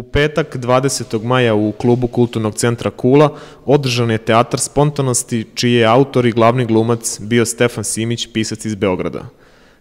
U petak 20. maja u klubu Kulturnog centra Kula održan je teatar spontanosti čiji je autor i glavni glumac bio Stefan Simić, pisac iz Beograda.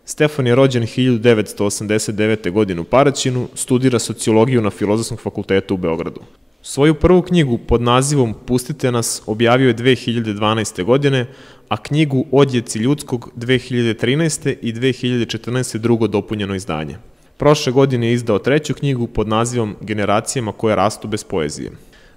Stefan je rođen 1989. godine u Paraćinu, studira sociologiju na Filozofskom fakultetu u Beogradu. Svoju prvu knjigu pod nazivom Pustite nas objavio je 2012. godine, a knjigu Odjeci ljudskog 2013. i 2014. drugo dopunjeno izdanje. Prošle godine je izdao treću knjigu pod nazivom Generacijama koje rastu bez poezije.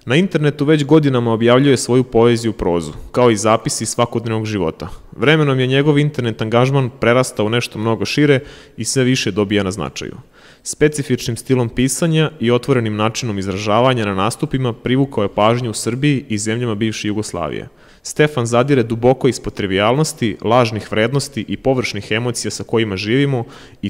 Na internetu već godinama objavljuje svoju poeziju prozu, kao i zapisi svakodnevnog života. Vremenom je njegov internet angažman prerastao u nešto mnogo šire i sve više dobija na značaju. Specifičnim stilom pisanja i otvorenim načinom izražavanja na nastupima privukao je pažnju u Srbiji i zemljama bivše Jugoslavije. Stefan zadire duboko ispod trivialnosti, lažnih vrednosti i površnih emocija sa kojima živimo i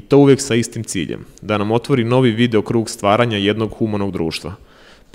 to uvek sa istim ciljem, da nam otvori novi video krug stvaranja jednog humanog društva.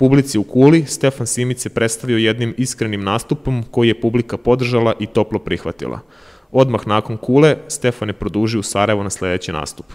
Publici u Kuli Stefan Simić se predstavio jednim iskrenim nastupom koji je publika podržala i toplo prihvatila. Odmah nakon Kule, Stefan je produžio u Sarajevo na sledeći nastup.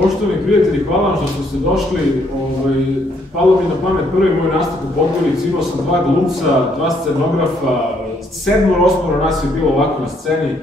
Poštovani prijatelji, hvala vam što ste došli. Ovaj, palo mi na pamet prvi moj nastup u Podgorici, imao sam dva glumca, dva scenografa, sedmoro, osmoro nas je bilo ovako na sceni.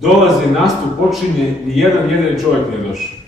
Dolazi nastup, počinje, ni jedan jedini čovjek nije došao.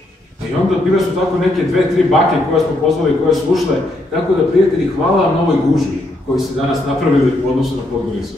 I onda bile su tako neke dve, tri bake koje smo pozvali, koje su ušle. Tako da, prijatelji, hvala vam na ovoj gužvi koji ste danas napravili u odnosu na Podgoricu.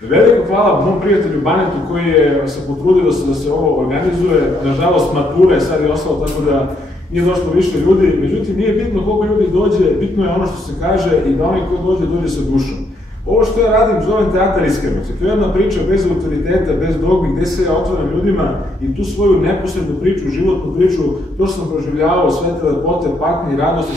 Veliko hvala mom prijatelju Banetu koji je se potrudio da se, da se ovo organizuje. Nažalost, mature sad je ostalo tako da nije došlo više ljudi. Međutim, nije bitno koliko ljudi dođe, bitno je ono što se kaže i da onaj ko dođe, dođe sa dušom. Ovo što ja radim zovem teatar iskrenosti. To je jedna priča bez autoriteta, bez dogmi, gde se ja otvaram ljudima i tu svoju neposrednu priču, životnu priču, to što sam proživljavao, sve te lepote, patnje i radosti,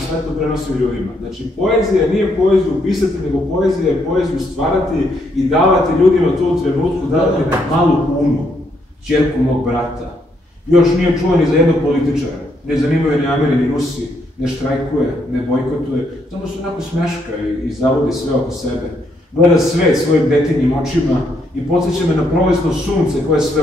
sve to prenosim ljudima. Znači, poezija nije poeziju pisati, nego poezija je poeziju stvarati i davati ljudima to u trenutku, davati malu umu, čerku mog brata. Još nije čuo ni za jednog političara, ne zanimaju ni Ameri, ni Rusi, ne štrajkuje, ne bojkotuje, samo se onako smeška i, i zavodi sve oko sebe gleda svet svojim detinjim očima i podsjeća me na prolesno sunce koje sve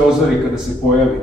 ozari kada se pojavi.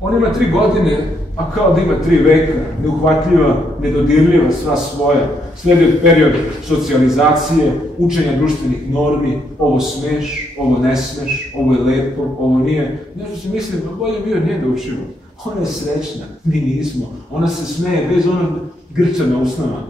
On ima tri godine, a kao da ima tri veka, neuhvatljiva, nedodirljiva, sva svoja. Sledi period socijalizacije, učenja društvenih normi, ovo smeš, ovo ne smeš, ovo je lepo, ovo nije. Nešto se mislim, da bolje bio nije da učimo. Ona je srećna, mi nismo. Ona se smeje bez onog grča na usnama.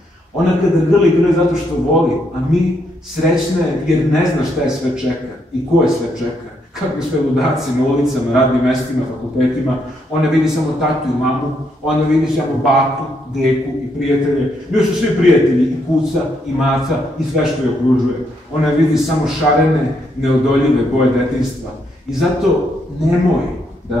Ona kada grli, grli zato što voli, a mi srećne jer ne zna šta je sve čeka i ko je sve čeka. Kakvi sve ludaci na ulicama, radnim mestima, fakultetima. Ona vidi samo tatu i mamu, ona vidi samo baku, deku i prijatelje. Mi su svi prijatelji, i kuca, i maca, i sve što je okružuje. Ona vidi samo šarene, neodoljive boje detinstva. I zato nemoj da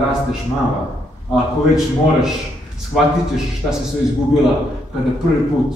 rasteš mala, a ako već moraš, shvatit ćeš šta se sve izgubila kada prvi put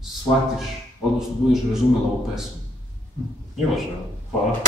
shvatiš, odnosno budeš razumela ovu pesmu. 你有事啊挂了